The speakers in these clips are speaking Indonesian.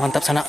mantap sana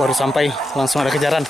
baru sampai langsung ada kejaran.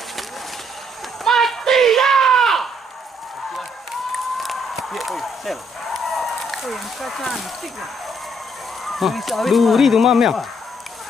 Ha, duri tu mam ya.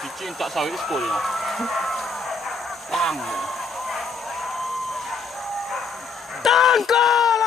Kicin tak sawit sekolah. Bang. Tangkap!